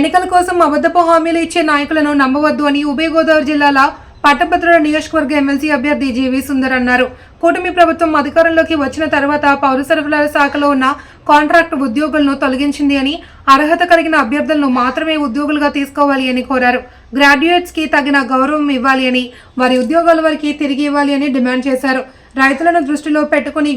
ఎన్నికల కోసం అబద్ధపు హామీలు ఇచ్చే నాయకులను నమ్మవద్దు అని ఉభయ గోదావరి జిల్లాల పట్టభద్రుల నియోజకవర్గ ఎమ్మెల్సీ అభ్యర్థి జీవి సుందర్ అన్నారు. కూటమి ప్రభుత్వం అధికారంలోకి వచ్చిన తర్వాత పౌర సరఫరాల శాఖలో ఉన్న కాంట్రాక్ట్ ఉద్యోగులను తొలగించింది అని అర్హత కలిగిన అభ్యర్థులను మాత్రమే ఉద్యోగులుగా తీసుకోవాలి అని కోరారు. గ్రాడ్యుయేట్స్కి తగిన గౌరవం ఇవ్వాలి అని వారి ఉద్యోగాల వారికి తిరిగి ఇవ్వాలి అని డిమాండ్ చేశారు. రైతులను దృష్టిలో పెట్టుకుని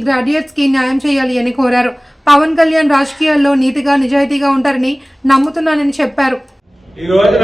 గ్రాడ్యుయేట్స్కి న్యాయం చేయాలి అని కోరారు. పవన్ కళ్యాణ్ రాజకీయాల్లో నీతిగా నిజాయితీగా ఉంటారని నమ్ముతున్నానని చెప్పారు. ఈ రోజు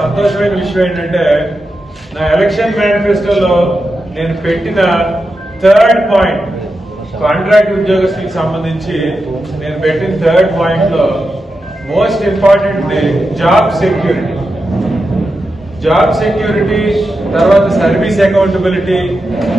సంతోషమైన విషయం ఏంటంటే నా ఎలక్షన్ మేనిఫెస్టోలో నేను పెట్టిన థర్డ్ పాయింట్ కాంట్రాక్ట్ ఉద్యోగస్తులకు సంబంధించి నేను పెట్టిన థర్డ్ పాయింట్లో most important job security. Job security తర్వాత సర్వీస్ అకౌంటబిలిటీ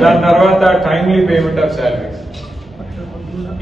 దాని తర్వాత టైమ్లీ పేమెంట్ ఆఫ్ సాలరీస్.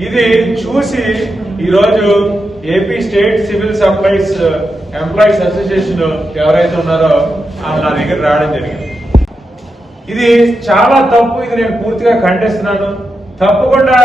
ఇది చూసి ఈరోజు AP state civil supplies employees association ఎవరైతే ఉన్నారో వాళ్ళు నా దగ్గర రావడం జరిగింది. ఇది చాలా తప్పు. ఇది నేను పూర్తిగా ఖండిస్తున్నాను. తప్పకుండా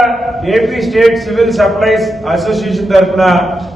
AP state civil supplies association తరఫున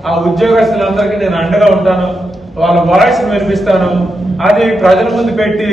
ఆ ఉద్యోగస్తులందరికీ నేను అండగా ఉంటాను. వాళ్ళ వాయిస్ వినిపిస్తాను అది ప్రజల ముందు పెట్టి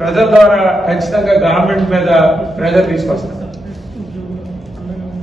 ప్రజల ద్వారా ఖచ్చితంగా గవర్నమెంట్ మీద ప్రెజర్ తీసుకొస్తాను.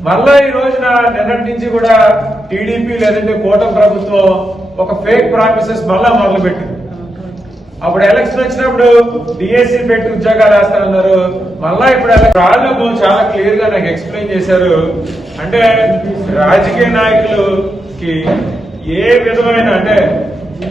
మళ్ళా ఈ రోజున నిన్నటి నుంచి కూడా టీడీపీ లేదంటే కూటమి ప్రభుత్వం ఒక ఫేక్ ప్రామిసెస్ మళ్ళా మొదలు పెట్టింది అప్పుడు ఎలక్షన్ వచ్చినప్పుడు డిఎస్సి పెట్టి ఉద్యోగాలు వేస్తానన్నారు. మళ్ళా ఇప్పుడు ఎలక్షన్ చాలా క్లియర్గా నాకు ఎక్స్ప్లెయిన్ చేశారు. అంటే రాజకీయ నాయకులకి ఏ విధమైన అంటే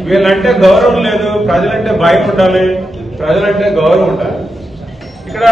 వీళ్ళంటే గౌరవం లేదు ప్రజలంటే భయం ఉండాలి ప్రజలంటే గౌరవం ఉండాలి. ఇక్కడ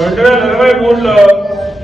రెండు వేల ఇరవై మూడులో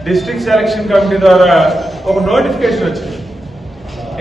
డిస్ట్రిక్ట్ సెలక్షన్ కమిటీ ద్వారా ఒక నోటిఫికేషన్ వచ్చింది.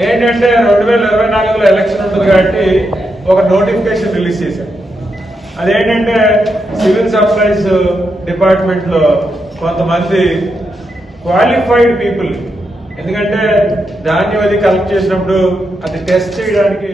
ఏంటంటే రెండు వేల ఇరవై నాలుగులో ఎలక్షన్ ఉంటుంది కాబట్టి ఒక నోటిఫికేషన్ రిలీజ్ చేశారు. అదేంటంటే సివిల్ సప్లైస్ డిపార్ట్మెంట్లో కొంతమంది క్వాలిఫైడ్ పీపుల్. ఎందుకంటే ధాన్యం అది కలెక్ట్ చేసినప్పుడు అది టెస్ట్ చేయడానికి